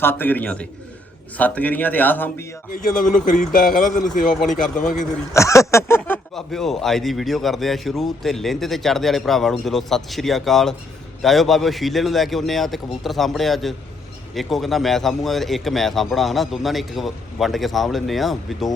ਸੱਤ ਗਿਰੀਆਂ ਤੇ। ਸੱਤ ਗਿਰੀਆਂ ਤੇ ਆ ਸੰਭੀ ਆ। ਕਹੀ ਜਾਂਦਾ ਮੈਨੂੰ ਖਰੀਦਦਾ ਕਹਿੰਦਾ ਤੈਨੂੰ ਸੇਵਾ ਪਾਣੀ ਕਰ ਦੇਵਾਂਗੇ ਤੇਰੀ। ਬਾਬਿਓ ਅੱਜ ਦੀ ਵੀਡੀਓ ਕਰਦੇ ਆ ਸ਼ੁਰੂ ਤੇ ਲਹਿੰਦੇ ਤੇ ਚੜਦੇ ਵਾਲੇ ਭਰਾਵਾਂ ਨੂੰ ਦਿਲੋਂ ਸਤਿ ਸ਼੍ਰੀ ਅਕਾਲ। ਤੇ ਆਇਓ ਬਾਬਿਓ ਸ਼ੀਲੇ ਨੂੰ ਲੈ ਕੇ ਆਉਨੇ ਆ ਤੇ ਕਬੂਤਰ ਸਾਂਭਣੇ ਅੱਜ। ਇੱਕੋ ਕਹਿੰਦਾ ਮੈਂ ਸਾਂਭੂਗਾ ਇੱਕ ਮੈਂ ਸਾਂਭਣਾ ਹਨਾ? ਦੋਨਾਂ ਨੇ ਇੱਕ ਵੰਡ ਕੇ ਸਾਂਭ ਲੈਨੇ ਆ ਵੀ ਦੋ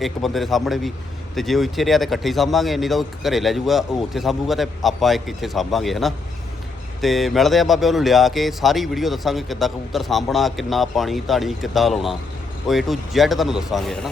ਇੱਕ ਬੰਦੇ ਦੇ ਸਾਹਮਣੇ ਵੀ। ਤੇ ਜੇ ਉਹ ਇੱਥੇ ਰਿਹਾ ਤੇ ਇਕੱਠੇ ਹੀ ਸਾਂਭਾਂਗੇ ਨਹੀਂ ਤਾਂ ਉਹ ਇੱਕ ਘਰੇ ਲੈ ਜਾਊਗਾ ਉਹ ਉੱਥੇ ਸਾਂਭੂਗਾ ਤੇ ਆਪਾਂ ਇੱਕ ਇੱਥੇ ਸਾਂਭਾਂਗੇ ਹਨਾ? ਤੇ ਮਿਲਦੇ ਆ ਬਾਬੇ ਉਹਨੂੰ ਲਿਆ ਕੇ। ਸਾਰੀ ਵੀਡੀਓ ਦੱਸਾਂਗੇ ਕਿੱਦਾਂ ਕਬੂਤਰ ਸਾਂਭਣਾ ਕਿੰਨਾ ਪਾਣੀ ਧਾਣੀ ਕਿੱਦਾਂ ਲਾਉਣਾ। ਉਹ A to Z ਤੁਹਾਨੂੰ ਦੱਸਾਂਗੇ ਹਨਾ?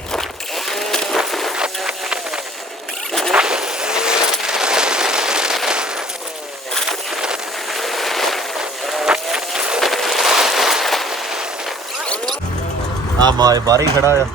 ਆ ਮਾਏ ਬਾਹਰ ਹੀ ਖੜਾ ਆ।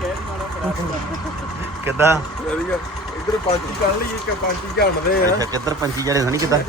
ਕਿੱਦਾਂ? ਵਧੀਆ। ਇੱਧਰ ਪੰਛੀ ਕੱਢ ਲਈ ਇੱਕ ਪੰਛੀ ਝਾੜਦੇ ਆ। ਅੱਛਾ ਕਿੱਧਰ ਪੰਛੀ ਜਿਹੜੇ ਸਣੀ ਕਿੱਦਾਂ?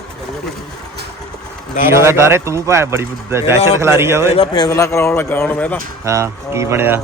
ਕੀ ਹੋਗਾ ਦਾਰੇ ਤੂੰ ਭਾਵੇਂ ਬੜੀ ਦਹਿਸ਼ਤ ਖਿਲਾਰੀ ਆ ਓਏ। ਇਹਦਾ ਫੈਸਲਾ ਕਰਾਉਣ ਲੱਗਾ ਹੁਣ ਮੈਂ ਤਾਂ। ਹਾਂ ਕੀ ਬਣਿਆ?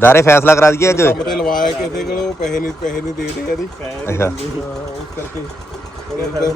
ਦਾਰੇ ਫੈਸਲਾ ਕਰਾ ਦਈਏ ਅੱਜ? ਕੰਮ ਤੇ ਲਵਾਇਆ ਕਿਸੇ ਕੋਲ ਉਹ ਪੈਸੇ ਨਹੀਂ ਪੈਸੇ ਨਹੀਂ ਦੇ ਰਹੇ ਇਹਦੀ। ਅੱਛਾ। ਉਸ ਕਰਕੇ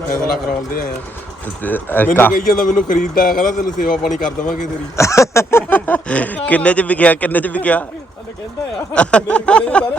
ਫੈਸਲਾ ਕਰਾਉਂਦੇ ਆ। ਤੇ- ਅਹ ਮੈਨੂੰ ਕਹੀ ਜਾਂਦਾ ਮੈਨੂੰ ਖਰੀਦਦਾ ਕਹਿੰਦਾ ਤੈਨੂੰ ਸੇਵਾ ਪਾਣੀ ਕਰ ਦੇਵਾਂਗੇ ਤੇਰੀ। ਕਿੰਨੇ ਚ ਵਿਕਿਆ ਕਿੰਨੇ ਚ ਵਿਕਿਆ? ਉਹਨੇ ਕਹਿੰਦਾ ਆ। ਕਿੰਨੇ ਕਿੰਨੇ ਚ ਸਾਰੇ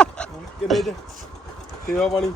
ਕਿੰਨੇ ਚ? ਸੇਵਾ ਪਾਣੀ।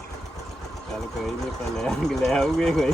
ਚੱਲ ਕੋਈ ਨਹੀਂ ਆਪਾਂ ਲੈ ਲੈ ਆਉਗੇ ਕੋਈ।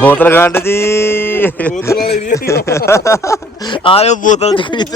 ਬੋਤਲ ਖੰਡ ਜੀ। ਬੋਤਲ ਵਾਲੀ ਨਹੀਂ ਆਇਓ ਬੋਤਲ ਚ ਖਰੀਦ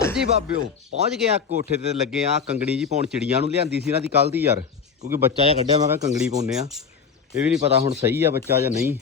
ਹਾਂਜੀ ਬਾਬਿਓ ਪਹੁੰਚ ਗਏ ਆ ਕੋਠੇ ਤੇ ਲੱਗੇ ਆ ਕੰਗਣੀ ਜੀ ਪਾਉਣ ਚਿੜੀਆਂ ਨੂੰ ਲਿਆਂਦੀ ਸੀ ਇਹਨਾਂ ਦੀ ਕੱਲ ਦੀ ਯਾਰ ਕਿਉਂਕਿ ਬੱਚਾ ਜਿਹਾ ਕੱਢਿਆ ਮੈਂ ਕਿਹਾ ਕੰਗਣੀ ਪਾਉਨੇ ਆ। ਇਹ ਵੀ ਨਹੀਂ ਪਤਾ ਹੁਣ ਸਹੀ ਆ ਬੱਚਾ ਜਾਂ ਨਹੀਂ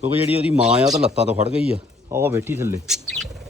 ਕਿਉਂਕਿ ਜਿਹੜੀ ਉਹਦੀ ਮਾਂ ਆ ਉਹ ਤਾਂ ਲੱਤਾਂ ਤੋਂ ਫੜ ਗਈ ਆ ਉਹ ਬੈਠੀ ਥੱਲੇ।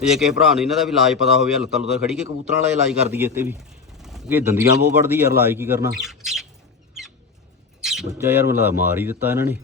ਤੇ ਜੇ ਕਿਸੇ ਭਰਾ ਨੂੰ ਇਹਨਾਂ ਦਾ ਵੀ ਇਲਾਜ ਪਤਾ ਹੋਵੇ ਆ ਲੱਤਾਂ ਲੁੱਤਾਂ ਖੜੀ ਕੇ ਕਬੂਤਰਾਂ ਵਾਲਾ ਇਲਾਜ ਕਰਦੀ ਏ ਇੱਥੇ ਵੀ। ਕਿਉਂਕਿ ਇਹ ਦੰਦੀਆਂ ਬਹੁਤ ਵੜਦੀ ਯਾਰ ਇਲਾਜ ਕੀ ਕਰਨਾ। ਬੱਚਾ ਯਾਰ ਮੈਨੂੰ ਲੱਗਦਾ ਮਾਰ ਹੀ ਦਿੱਤਾ ਇਹਨਾਂ ਨੇ।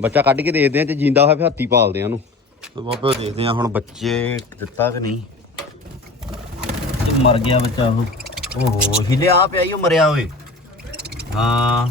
ਬੱਚਾ ਕੱਢ ਕੇ ਦੇਖਦੇ ਆ ਤੇ ਜਿੰਦਾ ਹੋਇਆ ਫਿਰ ਹੱਥੀ ਪਾਲਦੇ ਆ ਉਹਨੂੰ। ਤੇ ਬਾਬੇ ਉਹ ਦੇਖਦੇ ਆ ਹੁਣ ਬੱਚੇ ਦਿੱਤਾ ਕਿ ਨਹੀਂ। ਤੇ ਮਰ ਗਿਆ ਬੱਚਾ ਉਹ। ਓਹੋ ਹਿਲਿਆ ਆ ਪਿਆ ਉਹ ਮਰਿਆ ਓਏ। ਹਾਂ।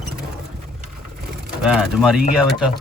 ਭੈਣ ਚ ਮਰੀ ਗਿਆ ਬੱਚਾ।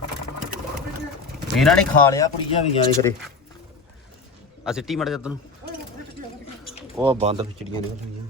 ਇਹਨਾਂ ਨੇ ਖਾ ਲਿਆ ਕੁੜੀਆਂ ਵੀ ਨੇ ਖਰੇ ਆ ਸਿੱਟੀ ਮੜ ਜਦ ਨੂੰ ਉਹ ਬੰਦ ਫਿਰ ਚਿੜੀਆਂ ਨਿਕਲ ਗਈਆਂ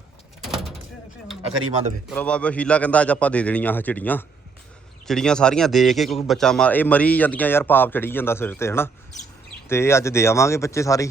ਆ ਕਰੀ ਬੰਦ ਫਿਰ। ਚਲੋ ਬਾਬੇ ਸ਼ੀਲਾ ਕਹਿੰਦਾ ਅੱਜ ਆਪਾਂ ਦੇ ਦੇਣੀਆਂ ਆ ਚਿੜੀਆਂ। ਚਿੜੀਆਂ ਸਾਰੀਆਂ ਦੇ ਕੇ ਕਿਉਂਕਿ ਬੱਚਾ ਮਾਰ ਇਹ ਮਰੀ ਜਾਂਦੀਆਂ ਯਾਰ ਪਾਪ ਚੜੀ ਜਾਂਦਾ ਸਿਰ ਤੇ ਹਨਾ? ਤੇ ਅੱਜ ਦੇ ਆਵਾਂਗੇ ਬੱਚੇ ਸਾਰੇ।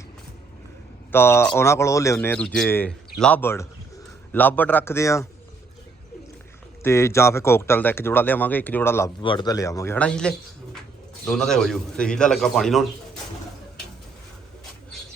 ਤਾਂ ਉਹਨਾਂ ਕੋਲ ਉਹ ਲਿਆਉਨੇ ਆ ਦੂਜੇ ਲਾਬਰਡ ਲਾਬਰਡ ਰੱਖਦੇ ਆ। ਤੇ ਜਾਂ ਫਿਰ ਕੋਕਟਲ ਦਾ ਇੱਕ ਜੋੜਾ ਲਿਆਵਾਂਗੇ ਇੱਕ ਜੋੜਾ ਲਾਬਰਡ ਦਾ ਲਿਆਵਾਂਗੇ ਹਨਾ ਹੀਲੇ ਦੋਨਾਂ ਦਾ ਹੋ ਜੂ ਤੇ ਹੀਲਾ ਲੱਗਾ ਪਾਣੀ ਲਾਉਣ।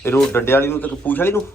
ਇਹਨੂੰ ਡੰਡੇ ਵਾਲੀ ਨੂੰ ਤੇ ਪੂਛ ਵਾਲੀ ਨੂੰ?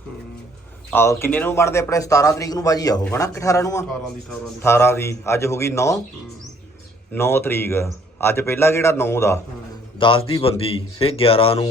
ਆ ਕਿੰਨੇ ਨੂੰ ਬਣਦੇ ਆਪਣੇ? 17 ਤਰੀਕ ਨੂੰ ਬਾਜੀ ਆ ਉਹ ਹਨਾ ਕਿ 18 ਨੂੰ ਆ? 18 ਦੀ 18 ਦੀ। 18 ਦੀ। ਅੱਜ ਹੋ ਗਈ 9 9 ਤਰੀਕ। ਅੱਜ ਪਹਿਲਾ ਕਿਹੜਾ? 9 ਦਾ। 10 ਦੀ ਬੰਦੀ ਫਿਰ 11 ਨੂੰ।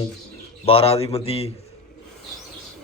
12 ਦੀ ਬੰਦੀ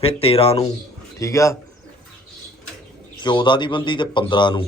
ਫਿਰ 13 ਨੂੰ। ਠੀਕ ਆ? 14 ਦੀ ਬੰਦੀ ਤੇ 15 ਨੂੰ।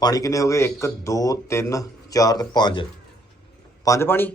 ਪਾਣੀ ਕਿੰਨੇ ਹੋ ਗਏ? 1 2 3 4 ਤੇ 5 5 ਪਾਣੀ?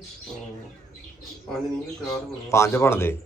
ਪੰਜ ਨਹੀਂ ਚਾਰ ਹੋਣੇ ਪੰਜ ਬਣਦੇ।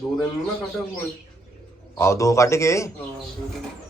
ਦੋ ਦਿਨ ਨੂੰ ਨਾ ਕੱਢਿਆ ਕੋਲੇ। ਆਓ ਦੋ ਕੱਢ ਕੇ।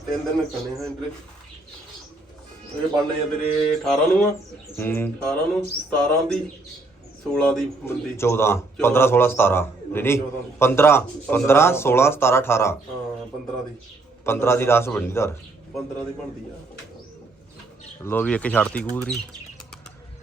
ਤਿੰਨ ਦਿਨ ਕਰਨੇ ਹੈ ਇੰਟਰੇ ਇਹ ਬਣਨੇ ਆ ਤੇਰੇ 18 ਨੂੰ ਆ। ਹੂੰ। 18 ਨੂੰ 17 ਦੀ 16 ਦੀ ਬੰਦੀ। 14 15 16 17 ਨਹੀਂ ਨਹੀਂ 15 15 16 17 18 ਹਾਂ 15 ਦੀ। 15 ਦੀ ਲਾਸਟ ਬਣਨੀ ਧਰ। 15 ਦੀ ਬਣਦੀ ਆ। ਲੋ ਵੀ ਇੱਕ ਛੜਤੀ ਕੂਦਰੀ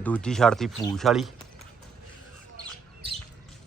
ਦੂਜੀ ਛੜਤੀ ਪੂਛ ਵਾਲੀ।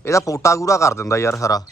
ਇਹਦਾ ਪੋਟਾ ਕੂਰਾ ਕਰ ਦਿੰਦਾ ਯਾਰ ਹਰਾ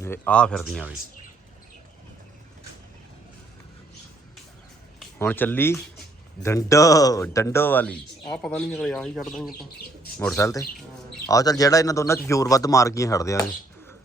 ਇਹ ਆ ਫਿਰਦੀਆਂ ਵੀ। ਹੁਣ ਚੱਲੀ ਡੰਡੋ ਡੰਡੋ ਵਾਲੀ। ਆ ਪਤਾ ਨਹੀਂ ਹਲੇ ਆਹੀ ਛੱਡ ਦਾਂਗੇ ਆਪਾਂ। ਮੋਟਰਸਾਈਕਲ ਤੇ? ਆਹ ਚੱਲ ਜਿਹੜਾ ਇਹਨਾਂ ਦੋਨਾਂ ਚ ਜ਼ੋਰ ਵੱਧ ਮਾਰ ਗਈਆਂ ਛੱਡ ਦਿਆਂਗੇ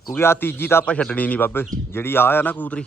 ਕਿਉਂਕਿ ਆ ਤੀਜੀ ਤਾਂ ਆਪਾਂ ਛੱਡਣੀ ਨਹੀਂ ਬਾਬੇ। ਜਿਹੜੀ ਆ ਆ ਨਾ ਕਬੂਤਰੀ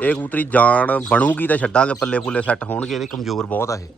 ਇਹ ਕਬੂਤਰੀ ਜਾਨ ਬਣੂਗੀ ਤਾਂ ਛੱਡਾਂਗੇ ਪੱਲੇ ਪੁੱਲੇ ਸੈੱਟ ਹੋਣਗੇ ਇਹਦੇ ਕਮਜ਼ੋਰ ਬਹੁਤ ਆ ਇਹ।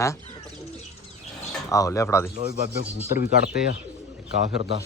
ਹੈ? ਆਹੋ ਲਿਆ ਫੜਾ ਦੇ। ਲੋ ਵੀ ਬਾਬੇ ਕਬੂਤਰ ਵੀ ਕੱਢਤੇ ਆ ਇੱਕ ਆ ਫਿਰਦਾ।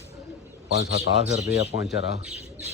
ਪੰਜ ਸੱਤ ਆ ਫਿਰਦੇ ਆ ਪੰਜ ਚਾਰ ਆ।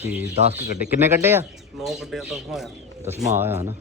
ਤੇ 10 ਕ ਕੱਢੇ। ਕਿੰਨੇ ਕੱਢੇ ਆ? 9 ਕੱਢਿਆ ਤਾਂ ਸਮਾਇਆ ਦਸਵਾਂ ਆਇਆ ਹਨਾ।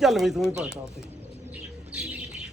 ਚੱਲ ਵੀ ਤੂੰ ਹੀ ਪਾ ਸਾਹਿਬ ਤੇ।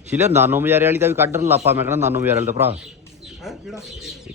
ਸ਼ੀਲੇ ਨਾਨੋ ਮਜਾਰੇ ਵਾਲੀ ਦਾ ਵੀ ਕੱਢਣ ਲਾਪਾ ਮੈਂ ਕਹਿੰਦਾ ਨਾਨੋ ਮਜਾਰੇ ਵਾਲੇ ਦਾ ਭਰਾ। ਹੈ ਕਿਹੜਾ?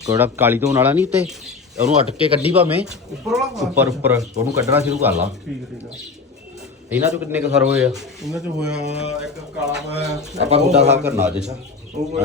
ਜਿਹੜਾ ਕਾਲੀ ਧੋਣ ਵਾਲਾ ਨਹੀਂ ਉੱਤੇ। ਉਹਨੂੰ ਅਟਕ ਕੇ ਕੱਢੀ ਭਾਵੇਂ। ਉੱਪਰ ਵਾਲਾ ਉੱਪਰ ਉੱਪਰ। ਉਹਨੂੰ ਕੱਢਣਾ ਸ਼ੁਰੂ ਕਰ ਲਾ। ਠੀਕ ਠੀਕ ਇਹਨਾਂ ਚੋਂ ਕਿੰਨੇ ਕੁ ਸਰ ਹੋਏ ਆ? ਇਹਨਾਂ ਚ ਹੋਇਆ ਇੱਕ ਕਾਲਾ ਹੋਇਆ। ਆਪਾਂ ਬੁੱਢਾ ਸਾਹਿਬ ਕਰਨਾ ਅੱਜ ਅੱਛਾ। ਉਹ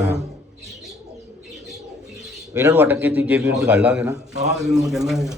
ਇਹਨਾਂ ਨੂੰ ਅਟਕ ਕੇ ਤੀਜੇ ਵੀਰ ਨੂੰ ਕੱਢ ਲਾਂਗੇ ਨਾ। ਆਹ ਇਹਨੂੰ ਮੈਂ ਕਹਿੰਦਾ ਹੈਗਾ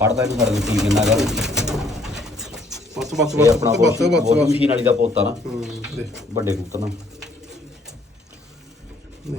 ਫੜਦਾ ਇਹਨੂੰ ਫੜ ਕੇ ਕੀ ਕਿੰਨਾ ਗਾ ਬਸ ਬਸ ਇਹ ਬਸ ਆਪਣਾ ਬਸ ਬਸ ਬਸ। ਮਸ਼ੀਨ ਵਾਲੀ ਦਾ ਪੋਤਾ ਨਾ। ਹੂੰ ਦੇ। ਵੱਡੇ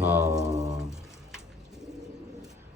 ਹਾਂ।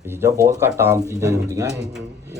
ਇਹ ਚੀਜ਼ਾਂ ਬਹੁਤ ਘੱਟ ਆਮ ਚੀਜ਼ਾਂ ਹੀ ਹੁੰਦੀਆਂ ਇਹ।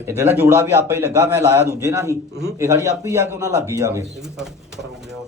ਇਹਦੇ ਨਾਲ ਜੋੜਾ ਵੀ ਆਪੇ ਹੀ ਲੱਗਾ ਮੈਂ ਲਾਇਆ ਦੂਜੇ ਨਾਲ ਹੀ। ਇਹ ਸਾਡੀ ਆਪੇ ਹੀ ਆ ਕੇ ਉਹਨਾਂ ਲੱਗ ਹੀ ਜਾਵੇ। ਇਹ ਵੀ ਸਰ ਪਰ ਹੋ ਗਿਆ।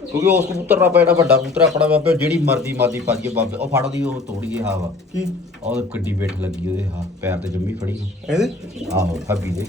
ਕਿਉਂਕਿ ਉਸ ਕਬੂਤਰ ਦਾ ਜਿਹੜਾ ਵੱਡਾ ਕਬੂਤਰ ਆਪਣਾ ਬਾਬੇ ਜਿਹੜੀ ਮਰਦੀ ਮਾਦੀ ਪਾਜੀ ਬਾਬੇ ਉਹ ਫੜਦੀ ਉਹ ਤੋੜੀਏ ਹਾਂ ਕੀ? ਉਹ ਗੱਡੀ ਬੈਠ ਲੱਗੀ ਉਹਦੇ ਹਾਂ ਪੈਰ ਤੇ ਜੰਮੀ ਫੜੀ ਇਹਦੇ? ਆਹੋ ਫੱਬੀ ਦੇ।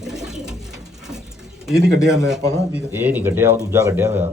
ਇਹ ਨਹੀਂ ਕੱਢਿਆ ਲੈ ਆਪਾਂ ਨਾ ਵੀ ਦਾ। ਇਹ ਨਹੀਂ ਕੱਢਿਆ ਉਹ ਦੂਜਾ ਕੱਢਿਆ ਹੋਇਆ।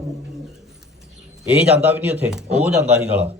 ਇਹ ਜਾਂਦਾ ਵੀ ਨਹੀਂ ਉੱਥੇ ਉਹ ਜਾਂਦਾ ਸੀ ਨਾਲਾ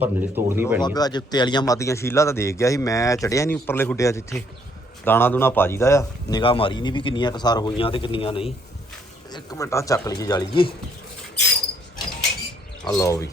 ਭੰਨਣੇ ਤੋੜਨੀ ਪੈਣੀ ਬਾਬੇ ਅੱਜ ਉੱਤੇ ਵਾਲੀਆਂ ਮਾਦੀਆਂ ਸ਼ੀਲਾ ਤਾਂ ਦੇਖ ਗਿਆ ਸੀ ਮੈਂ ਚੜਿਆ ਨਹੀਂ ਉੱਪਰਲੇ ਖੁੱਡਿਆਂ 'ਚ ਇੱਥੇ। ਦਾਣਾ ਦੂਣਾ ਪਾਜੀਦਾ ਆ ਨਿਗਾਹ ਮਾਰੀ ਨਹੀਂ ਵੀ ਕਿੰਨੀਆਂ ਕਸਾਰ ਹੋਈਆਂ ਤੇ ਕਿੰਨੀਆਂ ਨਹੀਂ। ਇੱਕ ਮਿੰਟ ਆ ਚੱਕ ਲਈਏ ਜਾਲੀ ਜੀ। ਆ ਲਓ ਵੀ।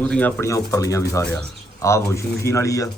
ਉਹਦੀਆਂ ਆਪਣੀਆਂ ਉੱਪਰਲੀਆਂ ਵੀ ਸਾਰਿਆ। ਆਹ ਵਾਸ਼ਿੰਗ ਮਸ਼ੀਨ ਵਾਲੀ ਆ।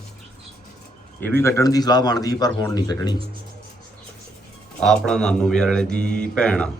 ਇਹ ਵੀ ਕੱਢਣ ਦੀ ਸਲਾਹ ਬਣਦੀ, ਪਰ ਹੁਣ ਨਹੀਂ ਕੱਢਣੀ। ਆ ਆਪਣਾ ਨਾਨੂ ਵਿਆਰ ਵਾਲੇ ਦੀ ਭੈਣ ਆ।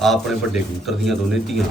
ਆ ਆਪਣੇ ਵੱਡੇ ਕਬੂਤਰ ਦੀਆਂ ਦੋਨੇ ਧੀਆਂ।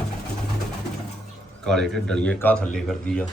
ਕਾਲੇ ਢੱਡਲੀਆਂ ਕਾ ਥੱਲੇ ਕਰਦੀ ਆ।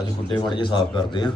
ਅੱਜ ਗੁੱਡੇ ਮੜ ਜੇ ਸਾਫ਼ ਕਰਦੇ ਆ।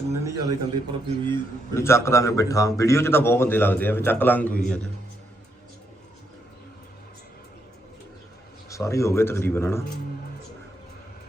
ਇੰਨੇ ਨਹੀਂ ਜ਼ਿਆਦਾ ਕੰਦੇ ਪਰ ਵੀ ਵੀ ਇਹਨੂੰ ਚੱਕ ਦਾਂਗੇ ਬਿਠਾ। ਵੀਡੀਓ 'ਚ ਤਾਂ ਬਹੁਤ ਬੰਦੇ ਲੱਗਦੇ ਆ ਵੀ ਚੱਕ ਲਾਂਗੇ ਕੋਈ ਨਹੀਂ ਅੱਜ। ਸਾਰੇ ਹੋ ਗਏ ਤਕਰੀਬਨ ਹਨਾ?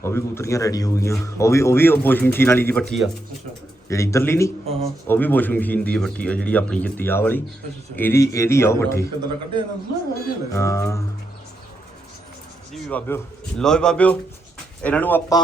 ਉਹ ਵੀ ਕਬੂਤਰੀਆਂ ਰੈਡੀ ਹੋ ਗਈਆਂ। ਉਹ ਵੀ ਉਹ ਵੀ ਵਾਸ਼ਿੰਗ ਮਸ਼ੀਨ ਵਾਲੀ ਦੀ ਪੱਠੀ ਆ। ਅੱਛਾ। ਜਿਹੜੀ ਇੱਧਰਲੀ ਨਹੀਂ ਹਾਂ ਹਾਂ। ਉਹ ਵੀ ਵਾਸ਼ਿੰਗ ਮਸ਼ੀਨ ਦੀ ਪੱਠੀ ਆ ਜਿਹੜੀ ਆਪਣੀ ਜਿੱਤੀ ਆ ਵਾਲੀ। ਇਹਦੀ ਇਹਦੀ ਆ ਉਹ ਪੱਠੀ ਕਿੱਦਾਂ ਕੱਢਿਆ ਨਾ? ਲੱਗਾ ਹਾਂ। ਜੀ ਵੀ ਬਾਬਿਓ ਲੋ ਬਾਬਿਓ ਇਹਨਾਂ ਨੂੰ ਆਪਾਂ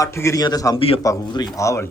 8 ਗਿਰੀਆਂ ਤੇ ਸਾਂਭੀ ਆਪਾਂ ਕਬੂਤਰੀ ਆਹ ਵਾਲੀ।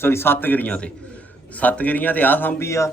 ਸੌਰੀ 7 ਗਿਰੀਆਂ ਤੇ। ਸੱਤ ਗਿਰੀਆਂ ਤੇ ਆਹ ਸਾਂਭੀ ਆ।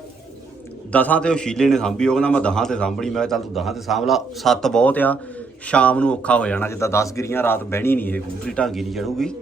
ਦਸਾਂ ਤੇ ਉਹ ਸ਼ੀਲੇ ਨੇ ਸਾਂਭੀ, ਉਹ ਕਹਿੰਦਾ ਮੈਂ ਦਹਾਂ ਤੇ ਸਾਂਭਣੀ, ਮੈਂ ਚੱਲ ਤੂੰ ਦਹਾਂ ਤੇ ਸਾਂਭ ਲਾ। ਸੱਤ ਬਹੁਤ ਆ, ਸ਼ਾਮ ਨੂੰ ਔਖਾ ਹੋ ਜਾਣਾ, ਜਿੱਦਾਂ 10 ਗਿਰੀਆਂ ਰਾਤ ਬਹਿਣੀ ਨਹੀਂ, ਇਹ ਕਬੂਤਰੀ ਢਾਂਗੀ ਨਹੀਂ ਚੜੂਗੀ।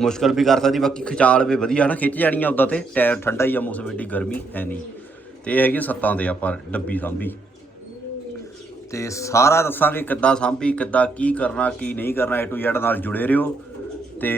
ਮੁਸ਼ਕਲ ਵੀ ਕਰ ਸਕਦੀ, ਬਾਕੀ ਖਿਚਾਲ ਵੀ ਵਧੀਆ ਨਾ, ਖਿੱਚ ਜਾਣੀਆਂ ਉਦਾਂ ਤੇ, ਟਾਇਰ ਠੰਡਾ ਹੀ ਆ, ਮੌਸਮ ਏਡੀ ਗਰਮੀ ਹੈ ਨਹੀਂ। ਤੇ ਇਹ ਹੈਗੀ ਸੱਤਾਂ ਦੇ ਆਪਾਂ ਡੱਬੀ ਸਾਂਭੀ। ਤੇ ਸਾਰਾ ਦੱਸਾਂਗੇ ਕਿੱਦਾਂ ਸਾਂਭੀ, ਕਿੱਦਾਂ ਕੀ ਕਰਨਾ, ਕੀ ਨਹੀਂ ਕਰਨਾ, A to Z ਨਾਲ ਜੁੜੇ ਰਹੋ। ਤੇ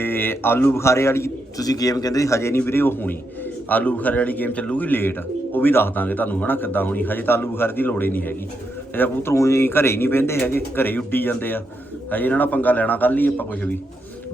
ਆਲੂ ਬੁਖਾਰੇ ਵਾਲੀ ਤੁਸੀਂ ਗੇਮ ਕਹਿੰਦੇ ਸੀ, ਹਜੇ ਨਹੀਂ ਵੀਰੇ ਉਹ ਹੋਣੀ। ਆਲੂ ਬੁਖਾਰੇ ਵਾਲੀ ਗੇਮ ਚੱਲੂਗੀ ਲੇਟ ਉਹ ਵੀ ਦੱਸ ਦਾਂਗੇ ਤੁਹਾਨੂੰ ਹਨਾ ਕਿੱਦਾਂ ਹੋਣੀ। ਹਜੇ ਤਾਂ ਆਲੂ ਬੁਖਾਰੇ ਦੀ ਲੋੜ ਹੀ ਨਹੀਂ ਹੈਗੀ। ਇਹ ਕਬੂਤਰ ਊਂ ਹੀ ਘਰੇ ਹੀ ਨਹੀਂ ਬਹਿੰਦੇ ਹੈਗੇ, ਘਰੇ ਹੀ ਉੱਡੀ ਜਾਂਦੇ ਆ। ਹਜੇ ਇਹਨਾਂ ਨਾਲ ਪੰਗਾ ਲੈਣਾ ਕੱਲ ਹੀ ਆਪਾਂ ਕੁਝ ਵੀ।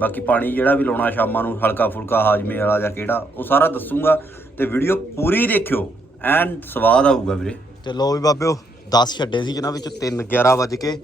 ਬਾਕੀ ਪਾਣੀ ਜਿਹੜਾ ਵੀ ਲਾਉਣਾ ਸ਼ਾਮਾਂ ਨੂੰ ਹਲਕਾ ਫੁਲਕਾ ਹਾਜਮੇ ਵਾਲਾ ਜਾਂ ਕਿਹੜਾ, ਉਹ ਸਾਰਾ ਦੱਸੂਗਾ ਤੇ ਵੀਡੀਓ ਪੂਰੀ ਦੇਖਿਓ। ਐਨ ਸਵਾਦ ਆਊਗਾ ਵੀਰੇ। ਤੇ ਲੋ ਵੀ ਬਾਬਿਓ 10 ਛੱਡੇ ਸੀ ਜਿਨ੍ਹਾਂ ਵਿੱਚੋਂ 3 11 ਵਜ ਕੇ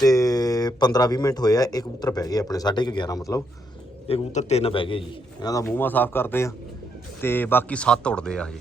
ਤੇ 15 20 ਮਿੰਟ ਹੋਏ ਆ ਇਹ ਕਬੂਤਰ ਪੈ ਗਏ ਆਪਣੇ 11:30 ਮਤਲਬ। ਇਹ ਕਬੂਤਰ ਤਿੰਨ ਪੈ ਗਏ ਜੀ, ਇਹਨਾਂ ਦਾ ਮੂੰਹਾਂ ਸਾਫ਼ ਕਰਦੇ ਆ, ਤੇ ਬਾਕੀ ਸੱਤ ਉੜਦੇ ਆ ਜੀ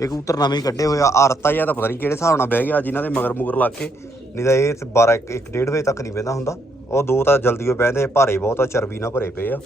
ਇਹ ਕਬੂਤਰ ਨਵੇਂ ਹੀ ਕੱਢੇ ਹੋਏ ਆ ਰੱਤਾ ਜਾਂ ਤਾਂ ਪਤਾ ਨਹੀਂ ਕਿਹੜੇ ਹਿਸਾਬ ਨਾਲ ਬਹਿ ਗਿਆ ਜਿਨ੍ਹਾਂ ਦੇ ਮਗਰ ਮੁਗਰ ਲੱਗ ਕੇ। ਨਹੀਂ ਤਾਂ ਇਹ ਤੇ 12 1 1:30 ਵਜੇ ਤੱਕ ਨਹੀਂ ਬਹਿੰਦਾ ਹੁੰਦਾ। ਉਹ ਦੋ ਤਾਂ ਜਲਦੀ ਹੋ ਬਹਿੰਦੇ ਭਾਰੇ ਬਹੁਤ ਆ, ਚਰਬੀ ਨਾਲ ਭਰੇ ਪਏ ਆ,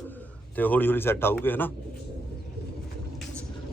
ਤੇ ਹੌਲੀ ਹੌਲੀ ਸੈੱਟ ਆਊਗੇ, ਹਨਾ।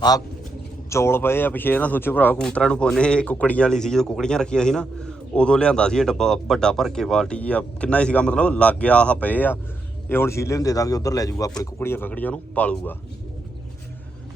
ਆ ਚੌਲ ਪਏ ਆ ਪਿਛੇ ਨਾ ਸੋਚੋ ਭਰਾ ਕਬੂਤਰਾਂ ਨੂੰ ਪਾਉਨੇ ਇਹ ਕੁਕੜੀਆਂ ਵਾਲੀ ਸੀ, ਜਦੋਂ ਕੁਕੜੀਆਂ ਰੱਖੀਆਂ ਸੀ ਨਾ ਉਦੋਂ ਲਿਆਂਦਾ ਸੀ ਇਹ ਡੱਬਾ, ਵੱਡਾ ਭਰ ਕੇ ਬਾਲਟੀ ਜੀ ਆ। ਕਿੰਨਾ ਹੀ ਸੀਗਾ ਮਤਲਬ, ਲੱਗ ਗਿਆ ਆਹ ਪਏ ਆ। ਇਹ ਹੁਣ ਸ਼ੀਲੇ ਨੂੰ ਦੇ ਦਾਂਗੇ, ਉਧਰ ਲੈ ਜਾਊਗਾ, ਆਪਣੇ ਕੁਕੜੀਆਂ ਕਕੜੀਆਂ ਨੂੰ ਪਾਲੂਗਾ।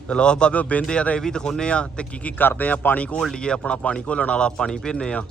ਤੇ ਲੋ ਬਾਬੇ, ਉਹ ਬਹਿੰਦੇ ਆ ਤਾਂ ਇਹ ਵੀ ਦਿਖਾਉਨੇ ਆ ਤੇ ਕੀ ਕੀ ਕਰਦੇ ਆ, ਪਾਣੀ ਘੋਲ ਲਈਏ, ਆਪਣਾ ਪਾਣੀ ਘੋਲਣ ਵਾਲਾ ਪਾਣੀ ਭੇਨੇ ਆ।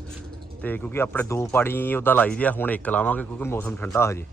ਤੇ ਕਿਉਂਕਿ ਆਪਣੇ ਦੋ ਪਾਣੀ ਉਹਦਾ ਲਾਈ ਦੇ ਆ, ਹੁਣ ਇੱਕ ਲਾਵਾਂਗੇ ਕਿਉਂਕਿ ਮੌਸਮ ਠੰਡਾ ਹਜੇ।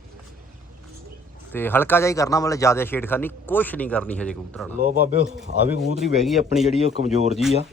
ਤੇ ਹਲਕਾ ਜਿਹਾ ਹੀ ਕਰਨਾ, ਮਤਲਬ ਜ਼ਿਆਦਾ ਛੇੜਖਾਨੀ ਕੁਛ ਨਹੀਂ ਕਰਨੀ ਹਜੇ ਕਬੂਤਰਾਂ ਨਾਲ। ਲੋ ਬਾਬਿਓ ਆ ਵੀ ਕਬੂਤਰੀ ਬਹਿ ਗਈ ਆਪਣੀ ਜਿਹੜੀ, ਉਹ ਕਮਜ਼ੋਰ ਜੀ ਆ।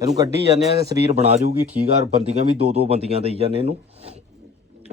ਇਹਨੂੰ ਕੱਢੀ ਜਾਂਦੇ ਆ ਤੇ ਸਰੀਰ ਬਣਾ ਜਾਊਗੀ ਠੀਕ ਆ ਬੰਦੀਆਂ ਵੀ ਦੋ ਦੋ ਬੰਦੀਆਂ ਦੇਈ ਜਾਂਦੇ ਇਹਨੂੰ।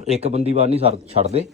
ਇੱਕ ਬੰਦੀ ਬਾਹਰ ਨਹੀਂ ਸਰ, ਛੱਡਦੇ।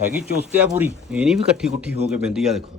ਹੈਗੀ ਚੁਸਤ ਆ ਪੂਰੀ। ਇਹ ਨਹੀਂ ਵੀ ਇਕੱਠੀ ਕੁੱਠੀ ਹੋ ਕੇ ਪੈਂਦੀ ਆ, ਦੇਖੋ।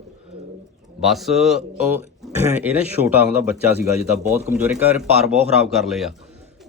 ਬਸ ਉਹ ਇਹਨੇ ਛੋਟਾ ਹੁੰਦਾ ਬੱਚਾ ਸੀਗਾ ਜਿੱਦਾਂ ਬਹੁਤ ਕਮਜ਼ੋਰ। ਹੈ ਘਰ ਪਰ ਬਹੁਤ ਖਰਾਬ ਕਰ ਲਏ ਆ।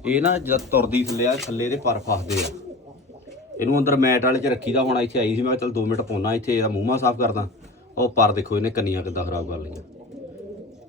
ਇਹ ਨਾ ਜਦ ਤੁਰਦੀ ਥੱਲੇ ਆ, ਥੱਲੇ ਦੇ ਪਰ ਫਸਦੇ ਆ। ਇਹਨੂੰ ਅੰਦਰ ਮੈਟ ਵਾਲੇ 'ਚ ਰੱਖੀਦਾ ਹੁਣ, ਇੱਥੇ ਆਈ ਸੀ, ਮੈਂ ਕਿਹਾ ਚੱਲ 2 ਮਿੰਟ ਪਾਉਣਾ ਇੱਥੇ, ਇਹਦਾ ਮੂੰਹਾਂ ਸਾਫ਼ ਕਰਦਾ। ਉਹ ਪਰ ਦੇਖੋ ਇਹਨੇ ਕੰਨੀਆਂ ਕਿੱਦਾਂ ਖਰਾਬ ਕਰ ਲਈਆਂ।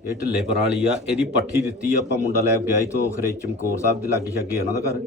ਇਹ ਢਿੱਲੇ ਪਰਾਂ ਵਾਲੀ ਆ, ਇਹਦੀ ਪੱਠੀ ਦਿੱਤੀ ਆਪਾਂ ਮੁੰਡਾ ਲੈ ਕੇ ਗਿਆ ਸੀ ਤੋਂ ਖਰੇ ਚਮਕੌਰ ਸਾਹਿਬ ਦੇ ਲਾਗੇ ਛੱਗੇ ਉਹਨਾਂ ਦਾ ਘਰ।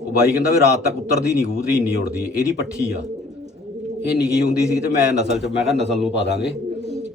ਉਹ ਬਾਈ ਕਹਿੰਦਾ ਵੀ ਰਾਤ ਤੱਕ ਉਤਰਦੀ ਨਹੀਂ ਕਬੂਤਰੀ, ਇੰਨੀ ਉੜਦੀ ਇਹਦੀ ਪੱਠੀ ਆ। ਇਹ ਨਿੱਕੀ ਹੁੰਦੀ ਸੀ ਤੇ ਮੈਂ ਨਸਲ ਚ ਮੈਂ ਕਿਹਾ ਨਸਲ ਨੂੰ ਪਾ ਦਾਂਗੇ।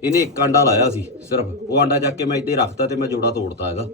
ਇਹਨੇ ਇੱਕ ਆਂਡਾ ਲਾਇਆ ਸੀ, ਸਿਰਫ। ਉਹ ਆਂਡਾ ਚੱਕ ਕੇ ਮੈਂ ਇੱਥੇ ਰੱਖਤਾ ਤੇ ਮੈਂ ਜੋੜਾ ਤੋੜਤਾ ਇਹਦਾ।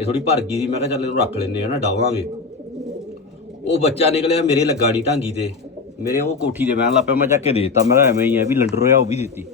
ਇਹ ਥੋੜੀ ਭਰ ਗਈ ਸੀ, ਮੈਂ ਕਿਹਾ ਚੱਲ ਇਹਨੂੰ ਰੱਖ ਲੈਨੇ ਆ ਨਾ, ਡਾਵਾਂਗੇ। ਉਹ ਬੱਚਾ ਨਿਕਲਿਆ ਮੇਰੇ ਲੱਗਾ ਨਹੀਂ ਢਾਂਗੀ ਤੇ। ਮੇਰੇ ਉਹ ਕੋਠੀ ਦੇ ਬਹਿਣ ਲੱਗ ਪਿਆ, ਮੈਂ ਚੱਕ ਕੇ ਦੇ ਦਿੱਤਾ। ਮੈਂ ਕਿਹਾ ਐਵੇਂ ਹੀ ਆ ਵੀ ਲੰਡਰ ਹੋਇਆ ਉਹ ਵੀ ਦਿੱਤੀ।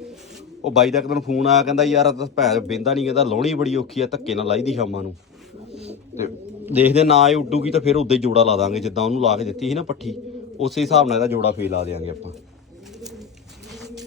ਉਹ ਬਾਈ ਦਾ ਇੱਕ ਫੋਨ ਆਇਆ, ਕਹਿੰਦਾ ਯਾਰ ਤਾਂ ਭੈ ਬੇਂਦਾ ਨਹੀਂ ਕਹਿੰਦਾ ਲਾਉਣੀ ਬੜੀ ਔਖੀ ਆ, ਧੱਕੇ ਨਾਲ ਲਾਈ ਦੀ ਸ਼ਾਮਾਂ ਨੂੰ। ਤੇ ਦੇਖਦੇ ਨਾ ਇਹ ਉੱਡੂਗੀ ਤਾਂ ਫਿਰ ਉਦਾਂ ਹੀ ਜੋੜਾ ਲਾ ਦਾਂਗੇ, ਜਿੱਦਾਂ ਉਹਨੂੰ ਲਾ ਕੇ ਦਿੱਤੀ ਸੀ ਨਾ ਪੱਠੀ, ਉਸੇ ਹਿਸਾਬ ਨਾਲ ਇਹਦਾ ਜੋੜਾ ਫੇਰ ਲਾ ਦੇਾਂਗੇ ਆਪਾਂ।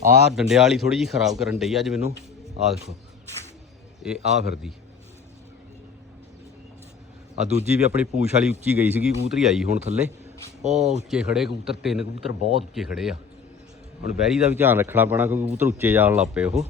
ਆਹ ਡੰਡਿਆਂ ਵਾਲੀ ਥੋੜੀ ਜਿਹੀ ਖਰਾਬ ਕਰਨ ਡਈ ਅੱਜ ਮੈਨੂੰ। ਆਹ ਦੇਖੋ, ਇਹ ਆ ਫਿਰਦੀ। ਆ ਦੂਜੀ ਵੀ ਆਪਣੀ ਪੂਛ ਵਾਲੀ ਉੱਚੀ ਗਈ ਸੀਗੀ, ਕਬੂਤਰੀ ਆਈ ਹੁਣ ਥੱਲੇ। ਉਹ ਉੱਚੇ ਖੜੇ ਕਬੂਤਰ, ਤਿੰਨ ਕਬੂਤਰ ਬਹੁਤ ਉੱਚੇ ਖੜੇ ਆ। ਹੁਣ ਬੈਰੀ ਦਾ ਵੀ ਧਿਆਨ ਰੱਖਣਾ ਪੈਣਾ, ਕਿਉਂਕਿ ਕਬੂਤਰ ਉੱਚੇ ਜਾਣ ਲੱਗ ਪਏ ਉਹ।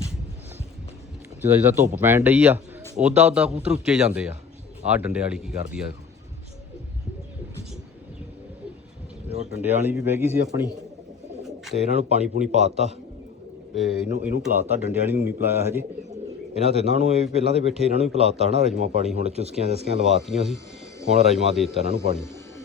ਜਦੋਂ ਜਿੱਦਾਂ ਧੁੱਪ ਪੈਣ ਡਈ ਆ ਉਦਾਂ ਉਦਾਂ ਕਬੂਤਰ ਉੱਚੇ ਜਾਂਦੇ ਆ। ਆਹ ਡੰਡੇ ਵਾਲੀ ਕੀ ਕਰਦੀ ਆ ਦੇਖੋ। ਤੇ ਉਹ ਡੰਡੇ ਵਾਲੀ ਵੀ ਬਹਿ ਗਈ ਸੀ ਆਪਣੀ, ਤੇ ਇਹਨਾਂ ਨੂੰ ਪਾਣੀ ਪੂਣੀ ਪਾਤਾ ਤੇ ਇਹਨੂੰ ਇਹਨੂੰ ਪਿਲਾਤਾ ਡੰਡੇ ਵਾਲੀ ਨੂੰ ਨਹੀਂ ਪਿਲਾਇਆ ਹਜੇ। ਇਹਨਾਂ ਤੇ ਇਹਨਾਂ ਨੂੰ ਇਹ ਵੀ ਪਹਿਲਾਂ ਤੇ ਬੈਠੇ, ਇਹਨਾਂ ਨੂੰ ਵੀ ਪਿਲਾਤਾ ਹਨਾ ਰਜਮਾ ਪਾਣੀ। ਹੁਣ ਚੁਸਕੀਆਂ ਜਸਕੀਆਂ ਲਵਾਤੀਆਂ ਸੀ, ਹੁਣ ਰਜਮਾ ਦੇ ਦਿੱਤਾ ਇਹਨਾਂ ਨੂੰ ਪਾਣੀ।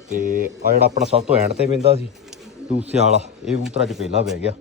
ਤੇ ਆ ਜਿਹੜਾ ਆਪਣਾ ਸਭ ਤੋਂ ਐਂਡ ਤੇ ਪੈਂਦਾ ਸੀ ਦੂਸਿਆਂ ਵਾਲਾ, ਇਹ ਕਬੂਤਰ ਅੱਜ ਪਹਿਲਾ ਬਹਿ ਗਿਆ।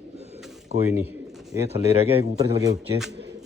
ਕੋਈ ਨਹੀਂ, ਇਹ ਥੱਲੇ ਰਹਿ ਗਿਆ, ਇਹ ਕਬੂਤਰ ਚਲ ਗਏ ਉੱਚੇ।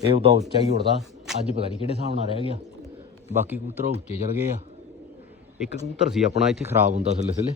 ਇਹ ਉਹਦਾ ਉੱਚਾ ਹੀ ਉੜਦਾ, ਅੱਜ ਪਤਾ ਨਹੀਂ ਕਿਹੜੇ ਹਿਸਾਬ ਨਾਲ ਰਹਿ ਗਿਆ। ਬਾਕੀ ਕਬੂਤਰ ਉੱਚੇ ਚਲ ਗਏ ਆ। ਇੱਕ ਕਬੂਤਰ ਸੀ ਆਪਣਾ, ਇੱਥੇ ਖਰਾਬ ਹੁੰਦਾ ਥੱਲੇ ਥੱਲੇ।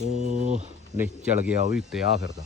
ਉਹ ਨਹੀਂ, ਚਲ ਗਿਆ, ਉਹ ਵੀ ਉੱਤੇ ਆ ਫਿਰਦਾ।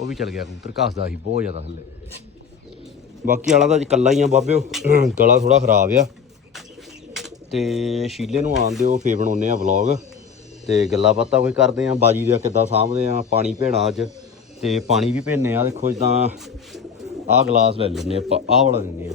ਉਹ ਵੀ ਚਲ ਗਿਆ ਕਬੂਤਰ, ਘਸਦਾ ਸੀ ਬਹੁਤ ਜ਼ਿਆਦਾ ਥੱਲੇ। ਬਾਕੀ ਵਾਲਾ ਤਾਂ ਇਕੱਲਾ ਹੀ ਆ ਬਾਬਿਓ, ਗਲਾ ਥੋੜਾ ਖਰਾਬ ਆ। ਤੇ ਸ਼ੀਲੇ ਨੂੰ ਆਣ ਦਿਓ, ਫੇਰ ਬਣਾਉਨੇ ਆ ਵਲੌਗ ਤੇ ਗੱਲਾਂ ਬਾਤਾਂ ਕੋਈ ਕਰਦੇ ਆ, ਬਾਜੀ ਦਾ ਕਿੱਦਾਂ ਸਾਂਭਦੇ ਆ, ਪਾਣੀ ਭੇਣਾ ਅੱਜ, ਤੇ ਪਾਣੀ ਵੀ ਭੇਨੇ ਆ, ਦੇਖੋ ਜਿੱਦਾਂ ਆਹ ਗਲਾਸ ਲੈ ਲੈਨੇ ਆਪਾਂ, ਆਹ ਵਾਲਾ ਲੈਨੇ ਆ।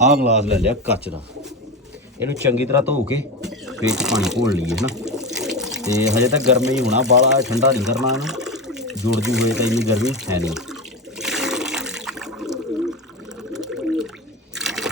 ਆਹ ਗਲਾਸ ਲੈ ਲਿਆ ਕੱਚ ਦਾ। ਇਹਨੂੰ ਚੰਗੀ ਤਰ੍ਹਾਂ ਧੋ ਕੇ ਫੇਰ ਚ ਪਾਣੀ ਘੋਲ ਲਈਏ, ਹਨਾ। ਤੇ ਹਜੇ ਤਾਂ ਗਰਮੀ ਹੋਣਾ ਬਾਲਾ ਠੰਡਾ ਨਹੀਂ ਕਰਨਾ ਇਹਨੂੰ। ਜੁੜ ਜੂ ਹੋਏ ਤਾਂ ਇੰਨੀ ਗਰਮੀ ਹੈ ਨਹੀਂ।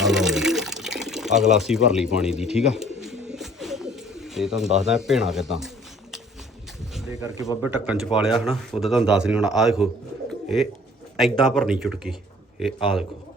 ਆ ਲਓ ਆ ਗਲਾਸੀ ਭਰ ਲਈ ਪਾਣੀ ਦੀ, ਠੀਕ ਆ। ਤੇ ਤੁਹਾਨੂੰ ਦੱਸਦਾ ਭੇਣਾ ਕਿਦਾਂ। ਦੇ ਕਰਕੇ ਬਾਬੇ ਢੱਕਣ ਚ ਪਾ ਲਿਆ ਹਨਾ, ਉਹਦਾ ਤੁਹਾਨੂੰ ਦੱਸ ਨਹੀਂ ਹੋਣਾ। ਆ ਦੇਖੋ, ਇਹ ਐਦਾਂ ਭਰਨੀ ਚੁਟਕੀ, ਇਹ ਆ ਦੇਖੋ।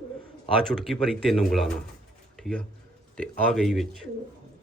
ਆ ਚੁਟਕੀ ਭਰੀ ਤਿੰਨ ਉਂਗਲਾਂ ਨਾਲ, ਠੀਕ ਆ? ਤੇ ਆ ਗਈ ਵਿੱਚ,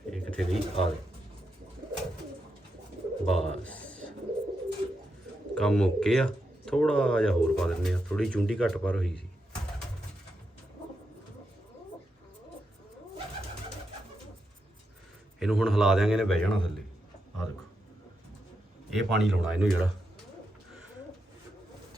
ਇਹ ਕਿੱਥੇ ਗਈ? ਆ ਦੇ ਬਸ। ਕੰਮ ਓਕੇ ਆ ਥੋੜਾ ਜਿਹਾ ਹੋਰ ਪਾ ਦਿੰਦੇ ਆ ਥੋੜੀ ਚੁੰਡੀ ਘੱਟ ਪਰ ਹੋਈ ਸੀ। ਇਹਨੂੰ ਹੁਣ ਹਿਲਾ ਦਿਆਂਗੇ, ਇਹਨੇ ਬਹਿ ਜਾਣਾ ਥੱਲੇ। ਆ ਦੇਖੋ। ਇਹ ਪਾਣੀ ਲਾਉਣਾ ਇਹਨੂੰ ਜਿਹੜਾ।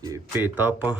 ਤੇ ਭੇਤਾ ਆਪਾਂ।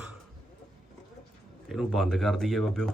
ਇਹਨੂੰ ਬੰਦ ਕਰ ਦਈਏ ਬਾਬਿਓ।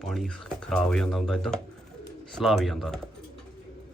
ਪਾਣੀ ਖਰਾਬ ਹੋ ਜਾਂਦਾ ਹੁੰਦਾ ਇਦਾਂ। ਸਲਾਬ ਜਾਂਦਾ।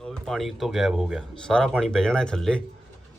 ਉਹ ਵੀ ਪਾਣੀ ਤੋਂ ਗਾਇਬ ਹੋ ਗਿਆ। ਸਾਰਾ ਪਾਣੀ ਬਹਿ ਜਾਣਾ ਥੱਲੇ।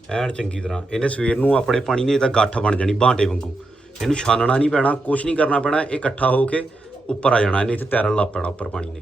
ਐਨ ਚੰਗੀ ਤਰ੍ਹਾਂ। ਇਹਨੇ ਸਵੇਰ ਨੂੰ ਆਪਣੇ ਪਾਣੀ ਨੇ ਇਹਦਾ ਗੱਠ ਬਣ ਜਾਣੀ ਬਾਂਟੇ ਵਾਂਗੂ। ਇਹਨੂੰ ਛਾਨਣਾ ਨਹੀਂ ਪੈਣਾ ਕੁਝ ਨਹੀਂ ਕਰਨਾ ਪੈਣਾ। ਇਹ ਇਕੱਠਾ ਹੋ ਕੇ ਉੱਪਰ ਆ ਜਾਣਾ। ਇਹਨੇ ਇੱਥੇ ਤੈਰਨ ਲੱਗ ਪੈਣਾ ਉੱਪਰ ਪਾਣੀ ਨੇ।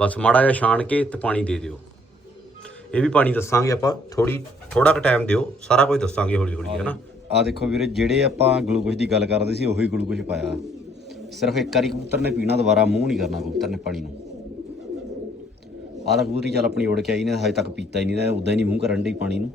ਬਸ ਮਾੜਾ ਜਿਹਾ ਛਾਣ ਕੇ ਤੇ ਪਾਣੀ ਦੇ ਦਿਓ। ਇਹ ਵੀ ਪਾਣੀ ਦੱਸਾਂਗੇ ਆਪਾਂ, ਥੋੜੀ ਥੋੜਾ ਕੁ ਟਾਈਮ ਦਿਓ, ਸਾਰਾ ਕੁਝ ਦੱਸਾਂਗੇ ਹੌਲੀ ਹੌਲੀ, ਹੈਨਾ? ਆ ਦੇਖੋ ਵੀਰੇ, ਜਿਹੜੇ ਆਪਾਂ ਗਲੂਕੋਜ਼ ਦੀ ਗੱਲ ਕਰਦੇ ਸੀ, ਉਹੀ ਗਲੂਕੋਜ਼ ਪਾਇਆ। ਸਿਰਫ ਇੱਕ ਵਾਰੀ ਕਬੂਤਰ ਨੇ ਪੀਣਾ, ਦੁਬਾਰਾ ਮੂੰਹ ਨਹੀਂ ਕਰਨਾ ਕਬੂਤਰ ਨੇ ਪਾਣੀ ਨੂੰ। ਆਹ ਤਾਂ ਕਬੂਤਰੀ ਚੱਲ ਆਪਣੀ ਉੜ ਕੇ ਆਈ ਨੇ, ਹਜੇ ਤੱਕ ਪੀਤਾ ਹੀ ਨਹੀਂ ਨਾ ਉਦਾਂ ਹੀ ਨਹੀਂ ਮੂੰਹ ਕਰਨ ਡਈ ਪਾਣੀ ਨੂੰ।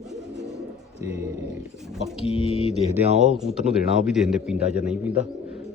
ਤੇ ਬਾਕੀ ਦੇਖਦੇ ਆ ਉਹ ਕਬੂਤਰ ਨੂੰ ਦੇਣਾ, ਉਹ ਵੀ ਦੇਖਦੇ ਪੀਂਦਾ ਜਾਂ ਨਹੀਂ ਪੀਂਦਾ।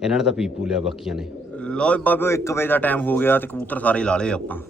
ਇਹਨਾਂ ਨੇ ਤਾਂ ਪੀ ਪੂ ਲਿਆ ਬਾਕੀਆਂ ਨੇ। ਲਓ ਬਾਬਿਓ 1 ਵਜੇ ਦਾ ਟਾਈਮ ਹੋ ਗਿਆ ਤੇ ਕਬੂਤਰ ਸਾਰੇ ਲਾ ਲਏ ਆਪਾਂ।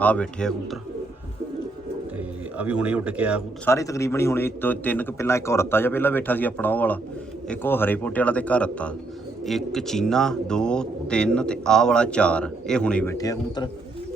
ਆ ਬੈਠੇ ਆ ਕਬੂਤਰ। ਤੇ ਆ ਵੀ ਹੁਣੇ ਉੱਡ ਕੇ ਆਇਆ ਸਾਰੇ ਤਕਰੀਬਨ ਹੀ ਹੁਣੇ ਇੱਕ- ਤਿੰਨ ਕੁ ਪਹਿਲਾਂ ਇੱਕ ਔਰਤਾ ਜਿਹਾ ਪਹਿਲਾਂ ਬੈਠਾ ਸੀ ਆਪਣਾ ਉਹ ਵਾਲਾ। ਇੱਕ ਉਹ ਹਰੇ ਪੋਟੇ ਵਾਲਾ ਤੇ ਘਰ ਰੱਤਾ ਇੱਕ ਚੀਨਾ, ਦੋ, ਤਿੰਨ ਤੇ ਆਹ ਵਾਲਾ ਚਾਰ। ਇਹ ਹੁਣੇ ਬੈਠੇ ਆ ਕਬੂਤਰ।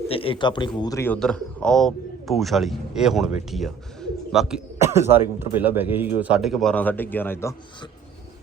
ਤੇ ਇੱਕ ਆਪਣੀ ਕਬੂਤਰੀ ਉਧਰ। ਉਹ ਪੂਛ ਵਾਲੀ, ਇਹ ਹੁਣ ਬੈਠੀ ਆ। ਬਾਕੀ ਸਾਰੇ ਕਬੂਤਰ ਪਹਿਲਾਂ ਬਹਿ ਗਏ ਸੀ 12:30 11:30 ਇਦਾਂ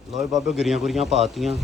ਲਓ ਵੀ ਬਾਬੇ ਗਿਰੀਆਂ ਗੁਰੀਆਂ ਪਾਤੀਆਂ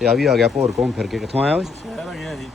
ਤੇ ਆ ਵੀ ਆ ਗਿਆ ਭੋਰ ਘੁੰਮ ਫਿਰ ਕੇ। ਕਿੱਥੋਂ ਆਇਆ ਓਏ? ਸ਼ਹਿਰ ਗਿਆ ਜੀ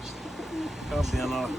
ਘਰਦਿਆਂ ਨਾਲ।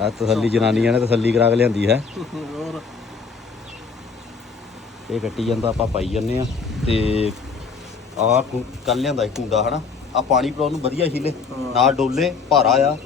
ਆ ਤਸੱਲੀ ਜਨਾਨੀਆਂ ਨੇ ਤਸੱਲੀ ਕਰਾ ਕੇ ਲਿਆਂਦੀ ਹੈ। ਹੋਰ? ਇਹ ਕੱਟੀ ਜਾਂਦਾ ਆਪਾਂ ਪਾਈ ਜਾਂਦੇ ਆ ਤੇ ਆ ਕੱਲ ਲਿਆਂਦਾ ਇੱਕ ਕੁੰਡਾ ਹਨਾ? ਆ ਪਾਣੀ ਪਿਲਾਉਣ ਨੂੰ ਵਧੀਆ ਛਿਲੇ ਨਾ ਡੋਲੇ ਭਾਰਾ ਆ।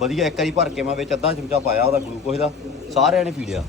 ਵਧੀਆ ਇੱਕ ਵਾਰੀ ਭਰ ਕੇ ਮੈਂ ਵਿੱਚ ਅੱਧਾ ਚਮਚਾ ਪਾਇਆ ਉਹਦਾ ਗਲੂਕੋਜ਼ ਦਾ। ਸਾਰਿਆਂ ਨੇ ਪੀ ਲਿਆ।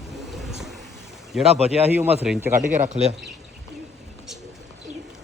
ਜਿਹੜਾ ਬਚਿਆ ਸੀ ਉਹ ਮੈਂ ਸਿਰਿੰਜ ਚ ਕੱਢ ਕੇ ਰੱਖ ਲਿਆ।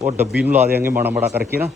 ਉਹ ਡੱਬੀ ਨੂੰ ਲਾ ਦੇਾਂਗੇ ਮਾੜਾ ਮਾੜਾ ਕਰਕੇ ਨਾ।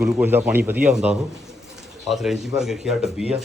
ਗਲੂਕੋਜ਼ ਦਾ ਪਾਣੀ ਵਧੀਆ ਹੁੰਦਾ ਉਹ। ਆ ਸਿਰਿੰਜ ਭਰ ਕੇ ਰੱਖਿਆ ਡੱਬੀ ਆ।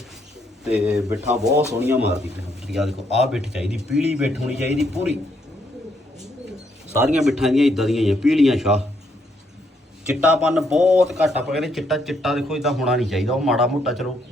ਤੇ ਬਿੱਠਾਂ ਬਹੁਤ ਸੋਹਣੀਆਂ ਮਾਰਦੀ ਕਬੂਤਰੀ ਆ। ਦੇਖੋ, ਆਹ ਬਿੱਠ ਚਾਹੀਦੀ, ਪੀਲੀ ਬਿੱਠ ਹੋਣੀ ਚਾਹੀਦੀ ਪੂਰੀ। ਸਾਰੀਆਂ ਬਿੱਠਾਂ ਦੀਆਂ ਇਦਾਂ ਦੀਆਂ ਹੀ ਆ, ਪੀਲੀਆਂ ਸ਼ਾਹ। ਚਿੱਟਾਪਨ ਬਹੁਤ ਘੱਟ ਆਪਾਂ ਕਹਿੰਦੇ ਚਿੱਟਾ ਚਿੱਟਾ ਦੇਖੋ ਇਦਾਂ ਹੋਣਾ ਨਹੀਂ ਚਾਹੀਦਾ। ਉਹ ਮਾੜਾ ਮੋਟਾ ਚਲੋ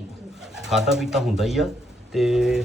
ਖਾਦਾ ਪੀਤਾ ਹੁੰਦਾ ਹੀ ਆ। ਤੇ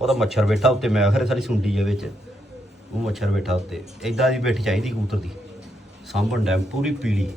ਉਹਦਾ ਮੱਛਰ ਬੈਠਾ ਉੱਤੇ, ਮੈਂ ਖਰੇ ਸਾਡੀ ਸੁੰਡੀ ਆ ਵਿੱਚ। ਉਹ ਮੱਛਰ ਬੈਠਾ ਉੱਤੇ। ਇਦਾਂ ਦੀ ਬਿੱਠ ਚਾਹੀਦੀ ਕਬੂਤਰ ਦੀ। ਸਾਂਭਣ ਡੈਮ ਪੂਰੀ ਪੀਲੀ।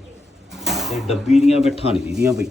ਤੇ ਡੱਬੀ ਦੀਆਂ ਬਿੱਠਾਂ ਨਹੀਂ ਦੀਦੀਆਂ ਬਈ।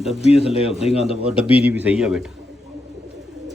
ਡੱਬੀ ਦੇ ਥੱਲੇ ਉਦਾਂ ਹੀ ਗੰਦ ਡੱਬੀ ਦੀ ਵੀ ਸਹੀ ਆ ਬਿੱਠ।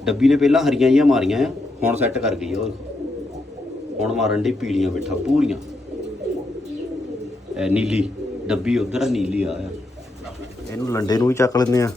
ਡੱਬੀ ਨੇ ਪਹਿਲਾਂ ਹਰੀਆਂ ਜਿਹੀਆਂ ਮਾਰੀਆਂ ਆ, ਹੁਣ ਸੈੱਟ ਕਰ ਗਈ ਉਹ। ਹੁਣ ਮਾਰਨ ਦੀ ਪੀਲੀਆਂ ਬਿੱਠਾਂ ਪੂਰੀਆਂ। ਇਹ ਨੀਲੀ, ਡੱਬੀ ਉਧਰ ਆ, ਨੀਲੀ ਆ ਇਹਨੂੰ ਲੰਡੇ ਨੂੰ ਵੀ ਚੱਕ ਲੈਂਦੇ ਆ।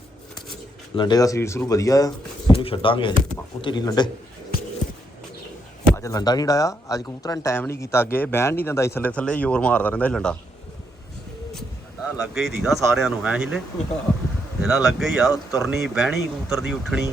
ਲੰਡੇ ਦਾ ਸਰੀਰ ਸਰੂ ਵਧੀਆ ਆ, ਇਹਨੂੰ ਛੱਡਾਂਗੇ ਅੱਜ ਉਹ ਤੇਰੀ ਲੰਡੇ। ਅੱਜ ਲੰਡਾ ਨਹੀਂ ਡਾਇਆ, ਅੱਜ ਕਬੂਤਰਾਂ ਨੇ ਟਾਈਮ ਨਹੀਂ ਕੀਤਾ ਅੱਗੇ, ਬਹਿਣ ਨਹੀਂ ਦਿੰਦਾ ਸੀ ਥੱਲੇ ਥੱਲੇ ਜ਼ੋਰ ਮਾਰਦਾ ਰਹਿੰਦਾ ਲੰਡਾ। ਲੰਡਾ ਲੱਗੇ ਹੀ ਦੀਦਾ ਸਾਰਿਆਂ ਨੂੰ, ਹੈ ਹਿੱਲੇ? ਜਿਹੜਾ ਲੱਗੇ ਹੀ ਆ, ਤੁਰਨੀ, ਬਹਿਣੀ, ਕਬੂਤਰ ਦੀ ਉੱਠਣੀ,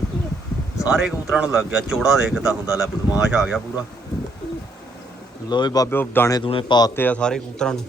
ਸਾਰੇ ਕਬੂਤਰਾਂ ਨੂੰ ਲੱਗ ਗਿਆ, ਚੋੜਾ ਦੇਖਦਾ ਹੁੰਦਾ, ਲੈ ਬਦਮਾਸ਼ ਆ ਗਿਆ ਪੂਰਾ। ਲੋ ਵੀ ਬਾਬਿਓ, ਦਾਣੇ ਦੂਣੇ ਪਾਤੇ ਆ ਸਾਰੇ ਕਬੂਤਰਾਂ ਨੂੰ।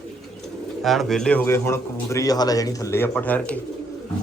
ਐਨ ਵਿਹਲੇ ਹੋ ਗਏ, ਹੁਣ ਕਬੂਤਰੀ ਆਹ ਲੈ ਜਾਣੀ ਥੱਲੇ ਆਪਾਂ ਠਹਿਰ ਕੇ,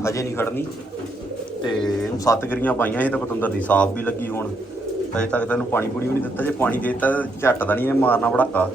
ਹਜੇ ਨਹੀਂ ਖੜਨੀ। ਤੇ ਇਹਨੂੰ ਸੱਤ ਗਰੀਆਂ ਪਾਈਆਂ, ਇਹ ਤਾਂ ਪਤੰਦਰ ਦੀ ਸਾਫ਼ ਵੀ ਲੱਗੀ ਹੁਣ। ਅਜੇ ਤੱਕ ਤੈਨੂੰ ਪਾਣੀ ਪੂਣੀ ਵੀ ਨਹੀਂ ਦਿੱਤਾ, ਜੇ ਪਾਣੀ ਦੇ ਦਿੱਤਾ ਝੱਟ ਦਾ ਨਹੀਂ ਇਹ ਮਾਰਨਾ ਬੜਾਕਾ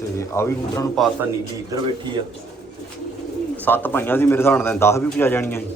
ਤੇ ਆ ਵੀ ਕਬੂਤਰਾਂ ਨੂੰ ਪਾਤਾ ਨੀਲੀ ਇੱਧਰ ਬੈਠੀ ਆ। ਸੱਤ ਪਾਈਆਂ ਸੀ ਮੇਰੇ ਹਿਸਾਬ ਨਾਲ 10 ਵੀ ਪਜਾ ਜਾਣੀਆਂ ਸੀ।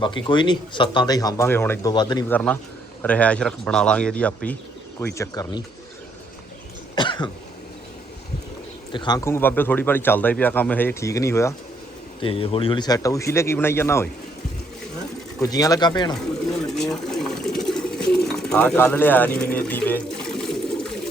ਬਾਕੀ ਕੋਈ ਨਹੀਂ ਸੱਤਾਂ ਤੇ ਹੀ ਹਾਂਬਾਂਗੇ ਹੁਣ ਇਦੋਂ ਵੱਧ ਨਹੀਂ ਕਰਨਾ। ਰਹਿائش ਰੱਖ ਬਣਾ ਲਾਂਗੇ ਇਹਦੀ ਆਪੀ ਕੋਈ ਚੱਕਰ ਨਹੀਂ। ਤੇ ਖਾਂਖੂੰਗ ਬਾਬੇ ਥੋੜੀ ਬਾੜੀ ਚੱਲਦਾ ਹੀ ਪਿਆ ਕੰਮ ਇਹ ਠੀਕ ਨਹੀਂ ਹੋਇਆ। ਤੇ ਹੌਲੀ ਹੌਲੀ ਸੈੱਟ ਆਉ ਸ਼ੀਲੇ ਕੀ ਬਣਾਈ ਜਾਂਦਾ ਓਏ। ਕੁਜੀਆਂ ਲੱਗਾ ਪੈਣਾ ਆ ਕੱਲ ਲਿਆ ਨਹੀਂ ਮੈਨੇ ਦੀਵੇ।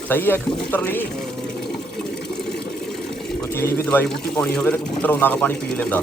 ਸਹੀ ਹੈ ਕਬੂਤਰ ਲਈ। ਚੀਜ਼ ਵੀ ਦਵਾਈ ਬੂਟੀ ਪਾਉਣੀ ਹੋਵੇ ਤਾਂ ਕਬੂਤਰ ਉਹਨਾਂ ਦਾ ਪਾਣੀ ਪੀ ਲੈਂਦਾ।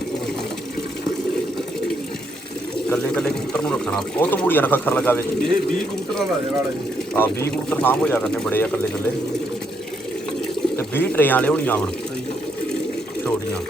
ਕੱਲੇ ਕੱਲੇ ਕਬੂਤਰ ਨੂੰ ਰੱਖਣਾ। ਉਹ ਤੋਂ ਮੂੜੀਆਂ ਨਾਲ ਅੱਖਰ ਲਗਾ ਵਿੱਚ ਇਹ 20 ਕਬੂਤਰਾਂ ਦਾ ਜਗਾੜਾ ਜੀ ਆ 20 ਕਬੂਤਰ ਸਾਂਭ ਹੋ ਜਾ ਕਰਨੇ ਬੜੇ ਆ ਕੱਲੇ ਕੱਲੇ ਤੇ 20 ਟਰੇਆਂ ਲਿਆਉਣੀਆਂ ਹੁਣ। ਛੋਟੀਆਂ।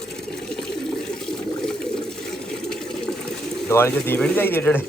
ਦੀਵਾਲੀ 'ਚ ਦੀਵੇ ਨਹੀਂ ਚਾਹੀਦੇ ਜਿਹੜੇ?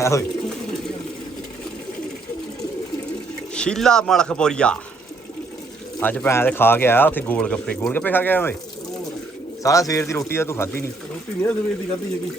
ਹੈ ਹੋਈ ਸ਼ੀਲਾ ਮਲਖਪੁਰੀਆ। ਅੱਜ ਭੈਣ ਦੇ ਖਾ ਕੇ ਆਇਆ ਉੱਥੇ ਗੋਲ ਗੱਪੇ ਗੋਲ ਗੱਪੇ ਖਾ ਕੇ ਆਇਆ ਓਏ? ਸਾਰਾ ਸਵੇਰ ਦੀ ਰੋਟੀ ਤਾਂ ਤੂੰ ਖਾਧੀ ਨਹੀਂ? ਰੋਟੀ ਨਹੀਂ ਸਵੇਰ ਦੀ ਖਾਧੀ ਹੈਗੀ।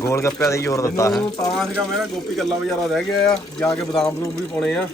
ਗੋਲ ਗੱਪਿਆਂ ਦਾ ਹੀ ਜ਼ੋਰ ਦਿੱਤਾ। ਹੈ ਤਾਂ ਸੀਗਾ ਮੇਰਾ ਗੋਪੀ ਕੱਲਾ ਵਿਚਾਰਾ ਰਹਿ ਗਿਆ ਆ ਜਾ ਕੇ ਬਦਾਮ ਬਦੂਮ ਵੀ ਪਾਉਣੇ ਆ।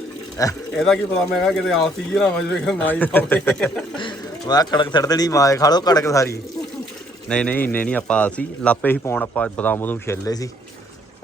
ਇਹਦਾ ਕੀ ਪਤਾ ਮੈਂ ਕਿਹਾ ਕਿਤੇ ਆਲਸੀ ਜੀ ਨਾ ਕਿ ਨਾ ਹੀ ਪਾਵੇ ਮੈਂ ਕੜਕ ਛੱਡ ਦੇਣੀ ਮਾਏ ਖਾ ਲੋ ਕੜਕ ਸਾਰੀ। ਨਹੀਂ ਨਹੀਂ ਇੰਨੇ ਨਹੀਂ ਆਪਾਂ ਸੀ ਲਾਪੇ ਹੀ ਪਾਉਣ ਆਪਾਂ ਬਦਾਮ ਬਦੂਮ ਛਿੱਲੇ ਸੀ।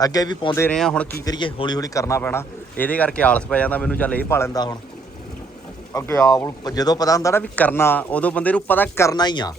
ਅੱਗੇ ਵੀ ਪਾਉਂਦੇ ਰਹੇ ਆ ਹੁਣ ਕੀ ਕਰੀਏ? ਹੌਲੀ ਹੌਲੀ ਕਰਨਾ ਪੈਣਾ। ਇਹਦੇ ਕਰਕੇ ਆਲਸ ਪੈ ਜਾਂਦਾ ਮੈਨੂੰ ਚੱਲ ਇਹ ਪਾ ਲੈਂਦਾ ਹੁਣ। ਅੱਗੇ ਆਪ ਜਦੋਂ ਪਤਾ ਹੁੰਦਾ ਨਾ ਵੀ ਕਰਨਾ, ਉਦੋਂ ਬੰਦੇ ਨੂੰ ਪਤਾ ਕਰਨਾ ਹੀ ਆ।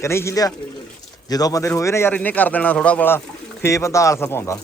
ਕਿ ਨਹੀਂ ਹਿੱਲਿਆ ਜਦੋਂ ਬੰਦੇ ਨੂੰ ਹੋਵੇ ਨਾ ਯਾਰ ਇਹਨੇ ਕਰ ਦੇਣਾ ਥੋੜਾ ਬੜਾ ਫੇ ਬੰਦਾ ਆਲਸ ਪਾਉਂਦਾ।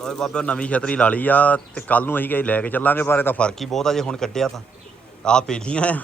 ਓਏ ਬਾਬੇ, ਉਹ ਨਵੀਂ ਛਤਰੀ ਲਾ ਲਈ ਆ ਤੇ ਕੱਲ ਨੂੰ ਅਸੀਂ ਕਹੀ ਲੈ ਕੇ ਚੱਲਾਂਗੇ, ਪਰ ਇਹ ਤਾਂ ਫ਼ਰਕ ਹੀ ਬਹੁਤ ਆ ਜੇ ਹੁਣ ਕੱਢਿਆ ਤਾਂ। ਆਹ ਪਹਿਲੀਆਂ ਆ।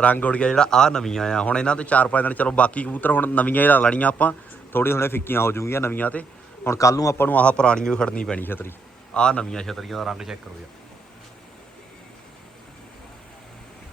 ਰੰਗ ਉੜ ਗਿਆ ਜਿਹੜਾ ਆ ਨਵੀਆਂ ਆ। ਹੁਣ ਇਹਨਾਂ ਤੇ 4-5 ਦਿਨ, ਚਲੋ ਬਾਕੀ ਕਬੂਤਰ ਹੁਣ ਨਵੀਆਂ ਹੀ ਲਾ ਲੈਣੀਆਂ ਆਪਾਂ। ਥੋੜੀ ਹੁਣੇ ਫਿੱਕੀਆਂ ਹੋ ਜੂਗੀਆਂ ਨਵੀਆਂ ਤੇ। ਹੁਣ ਕੱਲ ਨੂੰ ਆਪਾਂ ਨੂੰ ਆਹ ਪੁਰਾਣੀਆਂ ਹੀ ਖੜਨੀ ਪੈਣੀ ਛਤਰੀ। ਆਹ ਨਵੀਆਂ ਛਤਰੀਆਂ ਦਾ ਰੰਗ ਚੈੱਕ ਕਰੋ ਯਾਰ।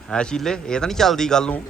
ਹੈ ਸ਼ੀਲੇ ਇਹ ਤਾਂ ਨਹੀਂ ਚੱਲਦੀ ਗੱਲ ਨੂੰ।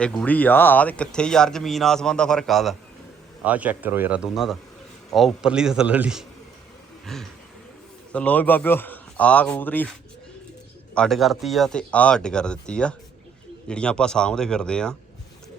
ਇਹ ਗੂੜੀ ਆ ਆ ਤੇ ਕਿੱਥੇ ਯਾਰ ਜ਼ਮੀਨ ਆਸਮਾਨ ਦਾ ਫ਼ਰਕ ਆ ਦਾ ਆ ਚੈੱਕ ਕਰੋ ਯਾਰ ਦੋਨਾਂ ਦਾ। ਆ ਉੱਪਰਲੀ ਤੇ ਥੱਲੇਲੀ ਤਾਂ ਲੋ ਵੀ ਬਾਬਿਓ ਆ ਕਬੂਤਰੀ ਅੱਡ ਕਰਤੀ ਆ ਤੇ ਆ ਅੱਡ ਕਰ ਦਿੱਤੀ ਆ। ਜਿਹੜੀਆਂ ਆਪਾਂ ਸਾਹਮਣੇ ਫਿਰਦੇ ਆ।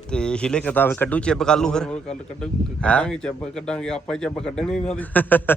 ਤੇ ਸ਼ੀਲੇ ਕਿਦਾਂ ਫਿਰ ਕੱਢੂ ਚਿੱਬ ਕੱਲ ਨੂੰ ਫਿਰ? ਹੋਰ ਕੱਲ ਕੱਢ ਕੱਢਾਂਗੇ ਚੱਬ ਕੱਢਾਂਗੇ। ਆਪਾਂ ਹੀ ਚੱਬ ਕੱਢਣੇ ਇਹਨਾਂ ਦੇ।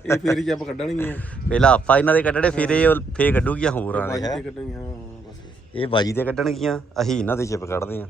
ਇਹ ਫੇਰ ਹੀ ਚੱਬ ਕੱਢਣਗੀਆਂ। ਪਹਿਲਾਂ ਆਪਾਂ ਇਹਨਾਂ ਦੇ ਕੱਢਣੇ ਫਿਰ ਇਹ ਫੇ ਕੱਢੂਗੀਆਂ ਹੋਰਾਂ ਹੈ ਤੇ ਕੱਢਣਗੀਆਂ ਹਾਂ ਬਸ ਇਹ ਬਾਜੀ ਤੇ ਕੱਢਣਗੀਆਂ ਅਸੀਂ ਇਹਨਾਂ ਦੇ ਚਿੱਪ ਕੱਢਦੇ ਆ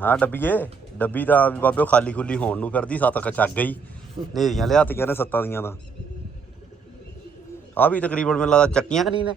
ਹਾਂ ਡੱਬੀਏ ਡੱਬੀ ਤਾਂ ਵੀ ਬਾਬਿਓ ਖਾਲੀ ਖੁੱਲੀ ਹੋਣ ਨੂੰ ਫਿਰਦੀ ਸੱਤ ਕ ਚੱਗ ਗਈ। ਨੇਰੀਆਂ ਲਿਆਤੀਆਂ ਨੇ ਸੱਤਾਂ ਦੀਆਂ ਦਾ ਆ ਵੀ ਤਕਰੀਬਨ ਮੈਨੂੰ ਲੱਗਦਾ ਚੱਕੀਆਂ ਕਿ ਨਹੀਂ ਨੇ?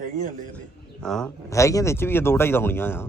ਹੈਗੀਆਂ ਹਲੇ ਹਲੇ। ਹਾਂ ਹੈਗੀਆਂ ਦੇ ਵਿੱਚ ਵੀ ਇਹ ਦੋ ਢਾਈ ਦਾ ਹੋਣੀਆਂ ਆ।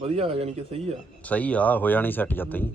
ਵਧੀਆ ਆ ਯਾਨੀ ਕਿ ਸਹੀ ਆ। ਸਹੀ ਆ ਹੋ ਜਾਣੀ ਸੈੱਟ ਜਦ ਤਾਈਂ।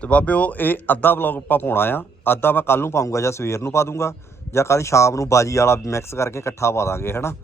ਤੇ ਬਾਬੇ ਉਹ ਇਹ ਅੱਧਾ ਵਲੌਗ ਆਪਾਂ ਪਾਉਣਾ ਆ। ਅੱਧਾ ਮੈਂ ਕੱਲ ਨੂੰ ਪਾਉਂਗਾ ਜਾਂ ਸਵੇਰ ਨੂੰ ਪਾ ਦੂੰਗਾ। ਜਾਂ ਕੱਲ ਸ਼ਾਮ ਨੂੰ ਬਾਜੀ ਵਾਲਾ ਮਿਕਸ ਕਰਕੇ ਇਕੱਠਾ ਪਾ ਦਾਂਗੇ, ਹੈਨਾ?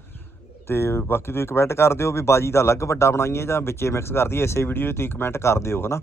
ਤੇ ਬਾਕੀ ਤੁਸੀਂ ਕਮੈਂਟ ਕਰ ਦਿਓ ਵੀ ਬਾਜੀ ਦਾ ਅਲੱਗ ਵੱਡਾ ਬਣਾਈਏ ਜਾਂ ਵਿੱਚੇ ਮਿਕਸ ਕਰ ਦਈਏ ਇਸੇ ਵੀਡੀਓ 'ਚ ਤੁਸੀਂ ਕਮੈਂਟ ਕਰ ਦਿਓ, ਹਨਾ?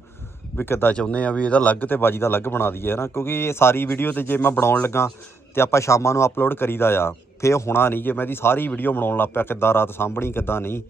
ਵੀ ਕਿੱਦਾਂ ਚਾਹੁੰਦੇ ਆ ਵੀ ਇਹਦਾ ਅਲੱਗ ਤੇ ਬਾਜੀ ਦਾ ਅਲੱਗ ਬਣਾ ਦਈਏ, ਹਨਾ? ਕਿਉਂਕਿ ਇਹ ਸਾਰੀ ਵੀਡੀਓ ਤੇ ਜੇ ਮੈਂ ਬਣਾਉਣ ਲੱਗਾ ਤੇ ਆਪਾਂ ਸ਼ਾਮਾਂ ਨੂੰ ਅਪਲੋਡ ਕਰੀਦਾ ਆ, ਫੇਰ ਹੋਣਾ ਨਹੀਂ ਜੇ ਮੈਂ ਦੀ ਸਾਰੀ ਵੀਡੀਓ ਬਣਾਉਣ ਲੱਗ ਪਿਆ, ਕਿੱਦਾਂ ਰਾਤ ਸਾਂਭਣੀ, ਕਿੱਦਾਂ ਨਹੀਂ।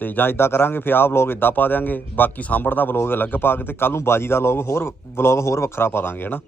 ਤੇ ਜਾਂ ਇਦਾਂ ਕਰਾਂਗੇ, ਫਿਰ ਆਹ ਵਲੌਗ ਇਦਾਂ ਪਾ ਦਿਆਂਗੇ, ਬਾਕੀ ਸਾਂਭਣ ਦਾ ਵਲੌਗ ਅਲੱਗ ਪਾ ਕੇ ਤੇ ਕੱਲ ਨੂੰ ਬਾਜੀ ਦਾ ਵਲੌਗ ਹੋਰ ਵਲੌਗ ਹੋਰ ਵੱਖਰਾ ਪਾ ਦਾਂਗੇ, ਹਨਾ?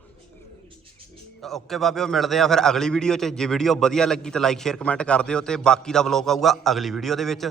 ਓਕੇ ਬਾਬਿਓ ਮਿਲਦੇ ਆ ਫਿਰ ਅਗਲੀ ਵੀਡੀਓ 'ਚ। ਜੇ ਵੀਡੀਓ ਵਧੀਆ ਲੱਗੀ ਤਾਂ ਲਾਈਕ ਸ਼ੇਅਰ ਕਮੈਂਟ ਕਰ ਦਿਓ ਤੇ ਬਾਕੀ ਦਾ ਵਲੌਗ ਆਊਗਾ ਅਗਲੀ ਵੀਡੀਓ ਦੇ ਵਿੱਚ।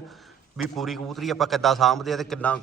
ਵੀ ਪੂਰੀ ਕਬੂਤਰੀ ਆਪਾਂ ਕਿੱਦਾਂ ਸਾਂਭਦੇ ਆ ਤੇ ਕਿੰਨਾ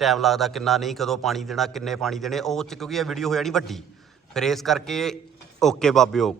ਟਾਈਮ ਲੱਗਦਾ, ਕਿੰਨਾ ਨਹੀਂ, ਕਦੋਂ ਪਾਣੀ ਦੇਣਾ, ਕਿੰਨੇ ਪਾਣੀ ਦੇਣੇ, ਉਹ 'ਚ ਕਿਉਂਕਿ ਇਹ ਵੀਡੀਓ ਹੋ ਜਾਣੀ ਵੱਡੀ। ਫਿਰ ਇਸ ਕਰਕੇ ਓਕੇ ਬਾਬਿਓ